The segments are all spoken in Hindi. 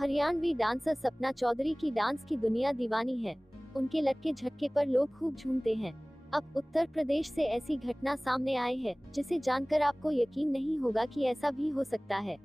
हरियाणवी डांसर सपना चौधरी की डांस की दुनिया दीवानी है। उनके लटके झटके पर लोग खूब झूमते हैं। अब उत्तर प्रदेश से ऐसी घटना सामने आई है, जिसे जानकर आपको यकीन नहीं होगा कि ऐसा भी हो सकता है।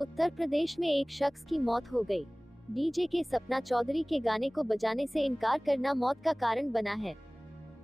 उत्तर प्रदेश में एक शख्स की मौत हो गई। डीजे के सपना चौधरी के गाने को बजाने से इनकार करना मौत का कारण बना है।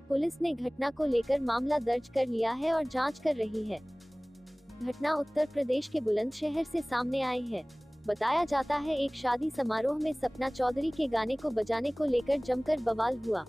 पुलिस ने घटना को लेकर मामला दर्ज कर लिया है और जाँच कर रही है। घटना उत्तर प्रदेश के बुलंदशहर से सामने आई है। बताया जाता है एक शादी समारोह में सपना चौधरी के गाने को बजाने को लेकर जमकर बवाल हुआ।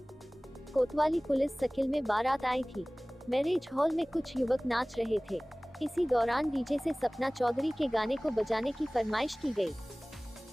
कोतवाली पुलिस सकिल में बारात आई थी। मैरिज हॉल में कुछ युवक नाच रहे थे। इसी दौरान डीजे से सपना चौधरी के गाने को बजाने की फरमाइश की गई।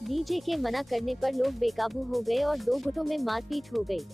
डीजे के मना करने पर लोग बेकाबू हो गए और दो गुटों में मारपीट हो गई।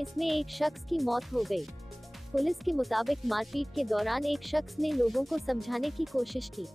इसमें एक शख्स की मौत हो गई। पुलिस के मुताबिक मारपीट के दौरान एक शख्स ने लोगों को समझाने की कोशिश की।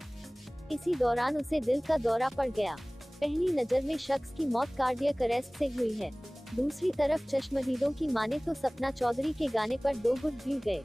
इसी दौरान उसे दिल का दौरा पड़ गया। पहली नज़र में शख्स की मौत कार्डियक अरेस्ट से हुई है। दूसरी तरफ़ चश्मदीदों की माने तो सपना चौधरी के गाने पर दो गुट भी गए।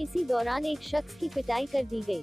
इसी दौरान एक शख्स की पिटाई कर दी गई,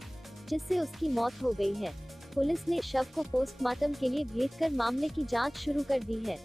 जिससे उसकी मौत हो गई है। पुलिस ने शव को पोस्टमार्टम के लिए भेजकर मामले की जाँच शुरू कर दी है।